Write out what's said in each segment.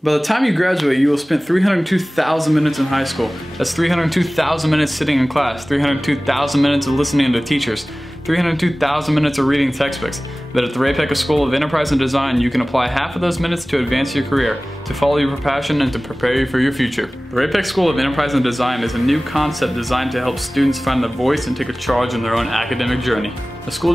By the time you graduate, you will spend 302,000 minutes in high school. That's 302,000 minutes sitting in class, 302,000 minutes of listening to teachers, 302,000 minutes of reading textbooks. But at the RayPec School of Enterprise and Design, you can apply half of those minutes to advance your career, to follow your passion, and to prepare you for your future. The RayPec School of Enterprise and Design is a new concept designed to help students find their voice and take a charge in their own academic journey. The school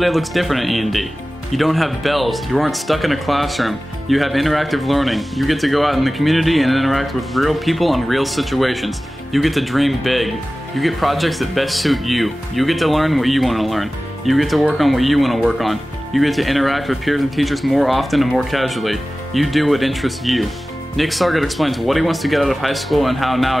day looks different at E&D. You don't have bells, you aren't stuck in a classroom, you have interactive learning. You get to go out in the community and interact with real people and real situations. You get to dream big. You get projects that best suit you. You get to learn what you want to learn. You get to work on what you want to work on. You get to interact with peers and teachers more often and more casually. You do what interests you. Nick Sargent explains what he wants to get out of high school and how now,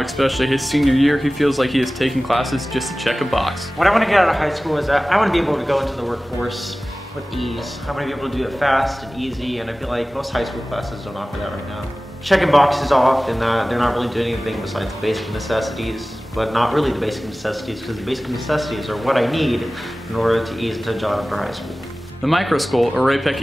especially his senior year, he feels like he is taking classes just to check a box. What I want to get out of high school is that I want to be able to go into the workforce with ease. I'm gonna be able to do it fast and easy, and I feel like most high school classes don't offer that right now. Checking boxes off and uh, they're not really doing anything besides the basic necessities, but not really the basic necessities because the basic necessities are what I need in order to ease into a job after high school. The Micro School, or RayPec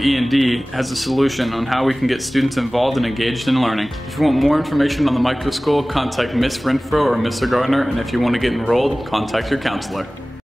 E&D, has a solution on how we can get students involved and engaged in learning. If you want more information on the Micro School, contact Miss Renfro or Mr. Gardner, and if you want to get enrolled, contact your counselor.